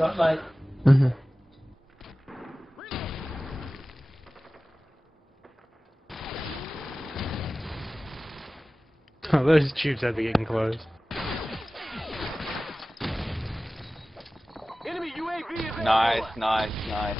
Got like Mm-hmm. Oh, those tubes had to be getting close. Enemy UAV is Nice, nice, nice.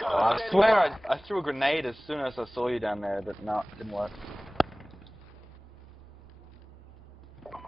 Oh, I swear I, I threw a grenade as soon as I saw you down there, but no, it didn't work.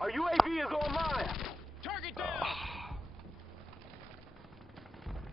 Our UAV is online. Target down.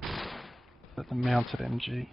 That's a mounted MG.